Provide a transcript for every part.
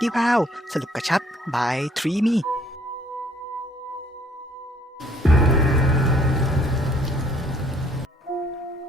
ดีวาวสรุปกระชับ by 3 me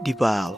ดีวาว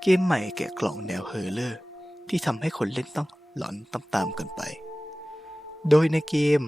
เกมใหม่แกะกล่องแนวเฮอร์เลอร์ ที่ทำให้คนเล่นต้องหลอนตามๆกันไป โดยในเกม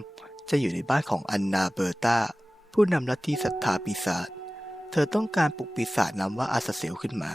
จะอยู่ในบ้านของอันนาเบอร์ตาผู้นำลัทธิศรัทธาปีศาจ เธอต้องการปลุกปีศาจนำว่าอาซาเซลขึ้นมา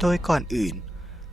โดยก่อนอื่น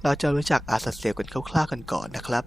เราจะรู้จักอาซาเซลกันคร่าวๆกันก่อนนะครับ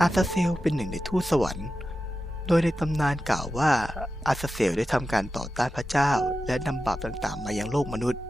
อาซาเซลเป็นหนึ่งในทูตสวรรค์ โดยในตำนานกล่าวว่าอาซาเซลได้ทำการต่อต้านพระเจ้า และนำบาปต่างๆ มายังโลกมนุษย์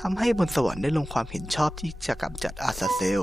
ทำให้บนสวรรค์ได้ลงความเห็นชอบที่จะกำจัดอาซาเซล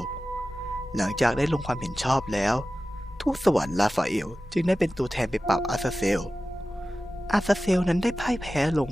หลังจากได้ลงความเห็นชอบแล้ว ทูตสวรรค์ลาฟาเอลจึงได้เป็นตัวแทนไปปราบอาซาเซล อาซาเซลนั้นได้พ่ายแพ้ลง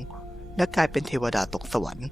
และกลายเป็นเทวดาตกสวรรค์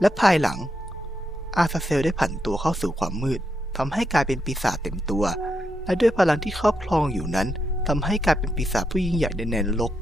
และภายหลัง อาซาเซลได้ผันตัวเข้าสู่ความมืดทำให้กลายเป็นปีศาจเต็มตัว และด้วยพลังที่ครอบครองอยู่นั้นทำให้กลายเป็นปีศาจผู้ยิ่งใหญ่ในแนนรก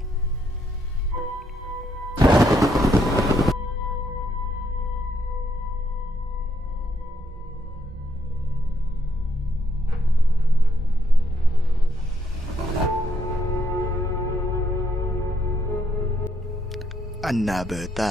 อันนาเบอร์ตา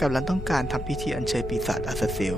กำลังต้องการทำพิธีอัญเชิญปีศาจอาซาเซล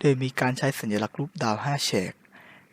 โดยมีการใช้สัญลักษณ์รูปดาวห้าแฉก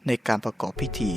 ในการประกอบพิธี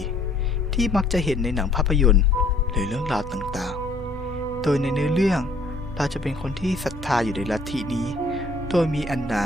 ที่มักจะเห็นในหนังภาพยนตร์ หรือเรื่องราวต่างๆ โดยในเนื้อเรื่องเราจะเป็นคนที่ศรัทธาอยู่ในลัทธินี้ โดยมีอันนา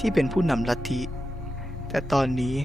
ที่เป็นผู้นำลัทธิ แต่ตอนนี้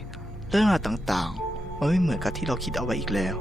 เรื่องราวต่างๆ มันไม่เหมือนกับที่เราคิดเอาไว้อีกแล้ว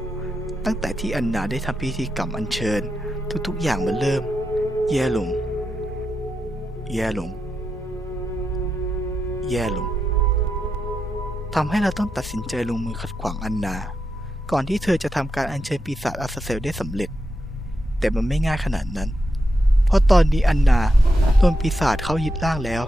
ตั้งแต่ที่อันนาได้ทำพิธีกรรมอัญเชิญ ทุกๆอย่างมันเริ่ม แย่ลง แย่ลง แย่ลงทำให้เราต้องตัดสินใจลงมือขัดขวางอันนา ก่อนที่เธอจะทำการอัญเชิญปีศาจอาซาเซลได้สำเร็จ แต่มันไม่ง่ายขนาดนั้น เพราะตอนนี้อันนาโดนปีศาจเขายึดร่างแล้ว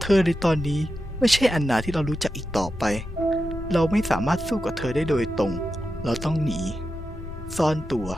เธอในตอนนี้ไม่ใช่อันนาที่เรารู้จักอีกต่อไป เราไม่สามารถสู้กับเธอได้โดยตรง เราต้องหนี ซ่อนตัว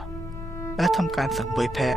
และทำการสังเวยแพะ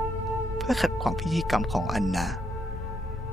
เพื่อขัดขวางพิธีกรรมของอันนา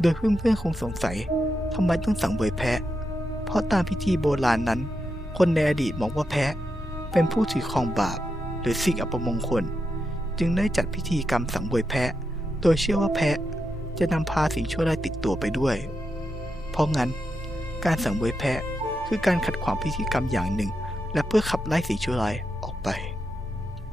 โดยเพื่อนๆคงสงสัยทำไมต้องสังเวยแพะ เพราะตามพิธีโบราณนั้น คนในอดีตมองว่าแพะ เป็นผู้ถือครองบาป หรือสิ่งอัปมงคล จึงได้จัดพิธีกรรมสังเวยแพะ โดยเชื่อว่าแพะจะนำพาสิ่งชั่วร้ายติดตัวไปด้วย เพราะงั้น การสังเวยแพะคือการขัดขวางพิธีกรรมอย่างหนึ่ง และเพื่อขับไล่สิ่งชั่วร้ายออกไป